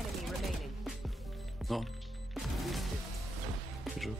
enemy remaining. No. Good job.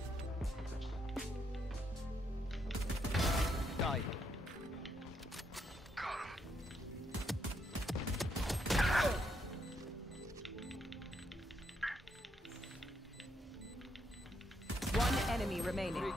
Die. One enemy remaining.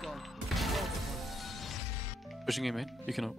Pushing him in. You cannot.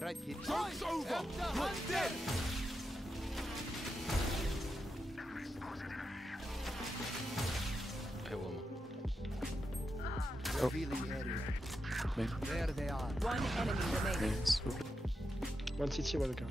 Right here. Joke's over! You're dead! Revealing area. Main. There they are. One enemy remaining. Main. Super. One CT, one car.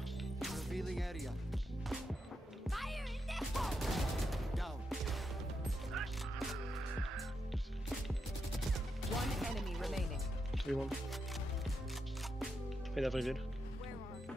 Revealing area. Fire in the hole! Down. One enemy remaining. 3-1. Fade every reveal. Where are you?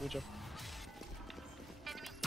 Good job.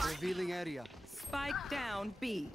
Revealing area. Spike down B.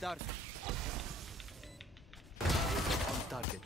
Dark. On target.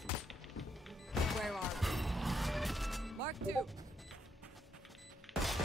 Where are? Mark two.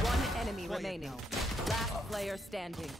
One enemy remaining. Last player standing.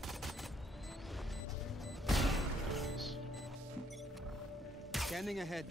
Ahead.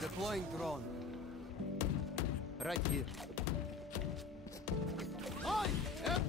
Deploying drone. Right here. I am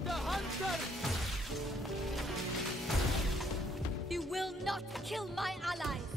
kill my allies.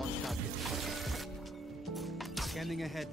On target. Scanning ahead.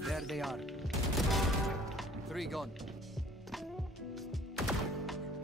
There they are. Three gone.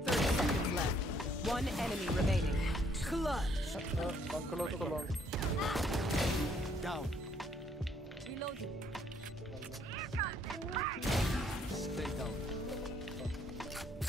30 seconds left. One enemy remaining. Clutch. One close to long. Down. Reloading.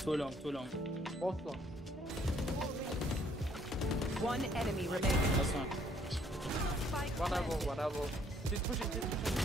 Stay down. Too long, too long. Both long. One enemy remaining. That's one. One planted. elbow, one elbow. She's pushing, she's pushing.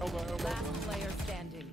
Elbow, elbow. Last player standing.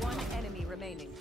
One enemy remaining.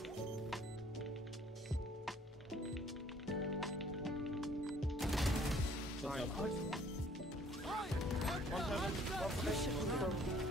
Good job. One heaven, one protection,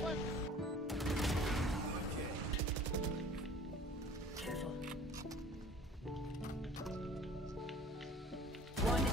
one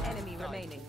enemy remaining.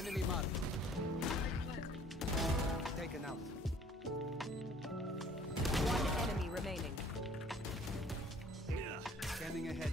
Enemy. Taken out. One enemy remaining. Scanning ahead.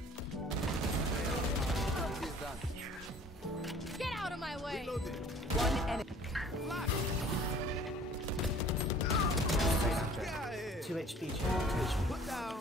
It is done. Get out of my way. One enemy. Two HP, two HP. Put down!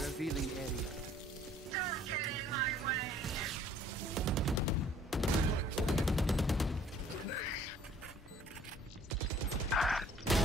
Revealing area.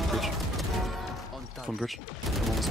Bridge. On. From bridge. I'm almost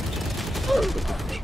bridge.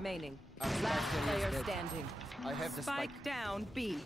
One enemy remaining. Last player dead. standing. I have the spike. Spike down B.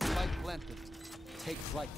Spike planted. Take flight.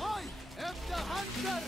I am the hunter!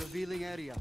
Revealing area.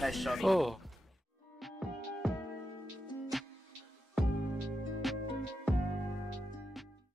Nice shot. Oh.